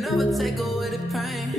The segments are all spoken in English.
Can never take away the pain.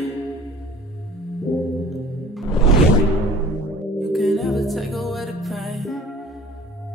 You can never take away the pain.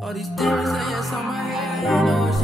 All these demons yes on my head, I know it's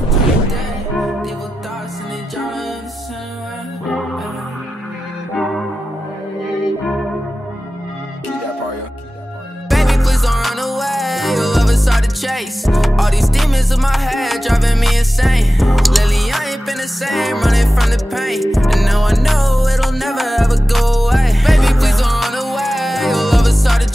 day. Thoughts and they the. Baby, please don't run away. Chase. All these demons in my head driving me insane. Lately, I ain't been the same,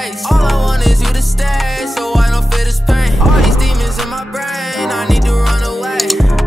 chase. All I want is you to stay, so I don't feel this pain. All these demons in my brain, I need to run away.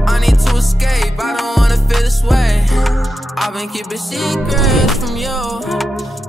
I need to escape, I don't wanna feel this way. I've been keeping secrets from you,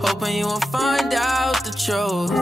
hoping you won't find out the truth.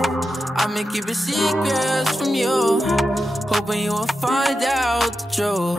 I've been keeping secrets from you, hoping you won't find out the truth.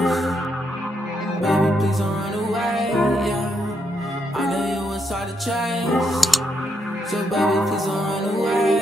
Baby, please don't run away, yeah. I know you hard to chase, so baby, please don't run away.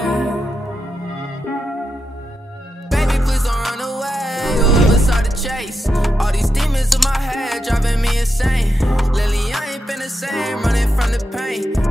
Baby, please don't run away. Is hard to chase. All these demons in my head driving me insane. Lately, I ain't been the same, running from the pain.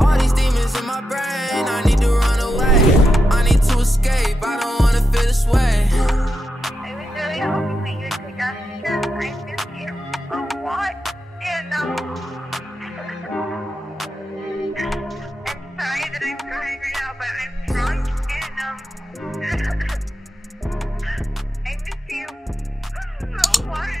But I'm drunk and, um, I miss you so much.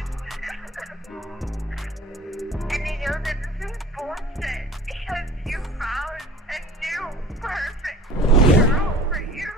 and I know that this is bullshit because you found a new perfect girl for you.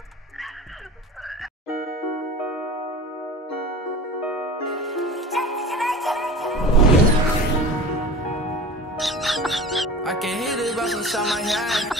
I can hear the bells inside my head.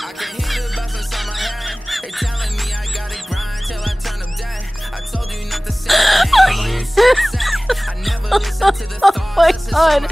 I can hear the bells inside my head. They telling me I gotta grind till I turn up dead. I told you not to say my name when you so upset. I never oh listen to the thoughts. Oh my god.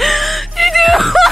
You do.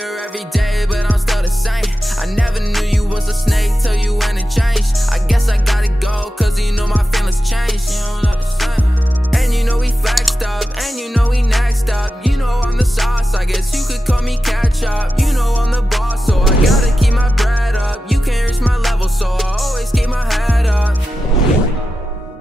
Bigger every day, but I'm still the same. I never knew you was a snake till you went and changed. I guess I gotta go, cause you know my feelings changed. You don't look the same. And you know we flexed up, and you know we next up. You know I'm the sauce, I guess you could call me catch up. You know I'm the boss, so I gotta keep my bread up. You can't reach my level, so I always keep my head up.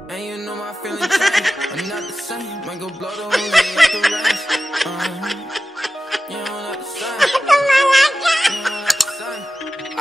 And you know my feelings change. I'm not the same. Might go blow the way the range. Uh,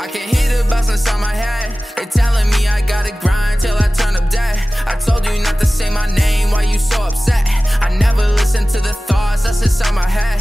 can hear the bells inside my head. They telling me I gotta grind till I turn up dead. I told you not to say my name. Why you so upset? I never listen to the thoughts that's inside my head.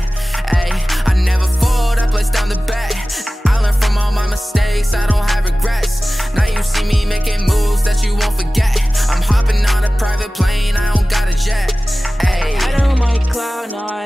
Ayy, I never fold. I place down the bet.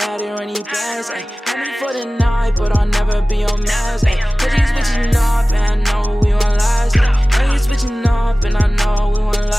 Had it running plans. Ay, had me for the night, but I'll never be your mess. Ay, cause you switching up, and I know we won't last. Now you switching up, and I know we won't last.